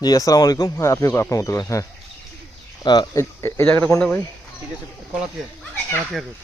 জি আসসালামু আলাইকুম। হ্যাঁ আপনি আপনার মতো করেন হ্যাঁ। এই- জায়গাটা কোনটা ভাই? কলাতিয়া কলাতিয়া রোড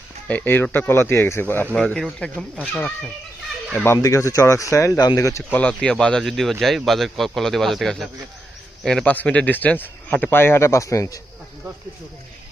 এই- রোডটা কলাতিয়া গেছে আপনার এই রোডটা একদম রাখছে বাম দিকে হচ্ছে চড়াক স্টাইল ডান দিকে হচ্ছে কলাতিয়া বাজার যদি যাই বাজার কলাতিয়া বাজার থেকে আসে এখানে পাঁচ মিনিটের ডিস্টেন্স হাটে পায়ে হাটে পাঁচ মিনিট। রোড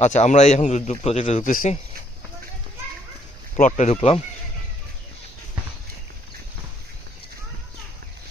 আচ্ছা আমরা এই এখন প্রজেক্টে ঢুকতেছি। প্লটটা ঢুকলাম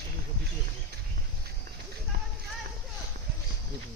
জঙ্গল দিকে কোনো যায় না রাস্তা এখান থেকে হ্যাঁ এখানটা অমনি যায় অমনি যাবে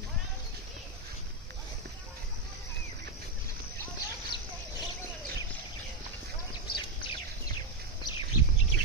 আর কি।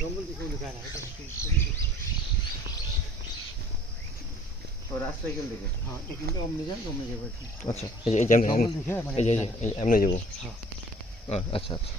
আচ্ছা এই যে এই যে মানে এই যে এই যে এমনি যাব হ্যাঁ। আচ্ছা আচ্ছা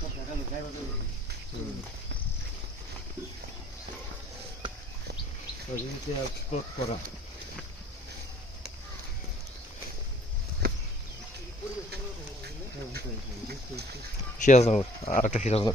প্লট করা সিরাজনগর আর একটা সিরাজনগর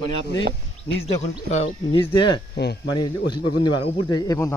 মানে আপনি নিচ দেখুন নিচ দিয়ে মানে ওসিমপুর বন্দিবার উপর দিয়ে এই পর্যন্ত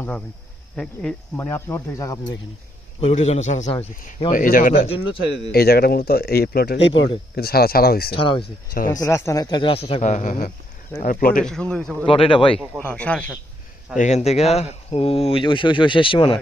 মানে আপনি অর্ধেক জায়গা আপনি দেখেন। ওই রোডের জন্য সারা সারা হয়েছে। এই জায়গাটা জন্য ছেড়ে দিয়ে এই জায়গাটা মূলত এই প্লটের এই প্লটে কিন্তু ছাড়া ছাড়া হয়েছে। ছাড়া হয়েছে। ছাড়া রাস্তা নাই তাই রাস্তা থাকবে হ্যাঁ, না। হ্যাঁ, হ্যাঁ। আর প্লটে- সুন্দর হয়েছে প্লট এটা ভাই? হ্যাঁ সাড়ে সাত। এখান থেকে ওই যে- ওই ওই শেষ সীমানা?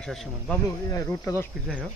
বাবলু রোডটা দশ ফিট যায় হোক।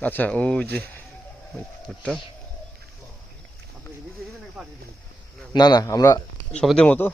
না। আচ্ছা ওই যে আপনি নিজে দিবেন নাকি পাঠিয়ে দিবেন? না না আমরা সবেদের মতো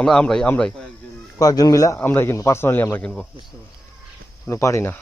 আমরা আমরাই আমরাই। কয়েকজন মিলা আমরাই কিনবো পার্সোনালি আমরা কিনবো। কোনো পারি না।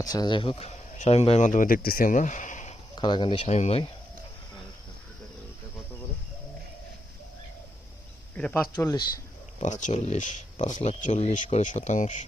আচ্ছা যাই হোক শামীম ভাইয়ের মাধ্যমে দেখতেছি আমরা। খালাকান্দি শামীম ভাই। এটা পাঁচ চল্লিশ পাঁচ চল্লিশ পাঁচ লাখ চল্লিশ করে শতাংশ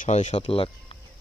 সাড়ে সাত লাখ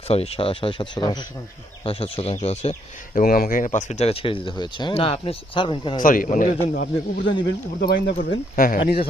সরি সাড়ে সাত শতাংশ। সাড়ে সাত শতাংশ আছে। এবং আমাকে এখানে পাঁচ ফিট জায়গা ছেড়ে দিতে হয়েছে হ্যাঁ? না আপনি কেন? Sorry, মানে- জন্য আপনি উপর নিবেন উপর বাইন্দা করবেন হ্যাঁ হ্যাঁ। নিজে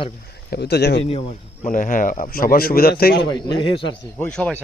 ওই তো যাই হোক। আর মানে হ্যাঁ সবার সুবিধার্থেই হে ছাড়ছে ওই সবাই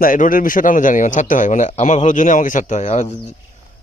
না রোডের বিষয়টা আমরা জানি মানে ছাড়তে হয়। মানে আমার ভালোর জন্য আমাকে ছাড়তে হয়। আর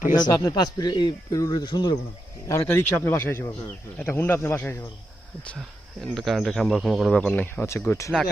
ঠিক আছে। আপনি পাঁচ ফিট এই রোডে সুন্দর হব না। এখন একটা রিক্সা আপনি বাসায় এসে পারবেন একটা হুন্ডা আপনি বাসায় এসে পারবেন আচ্ছা। কারেন্টের খাম্বার কোনো ব্যাপার নেই। আচ্ছা গুড না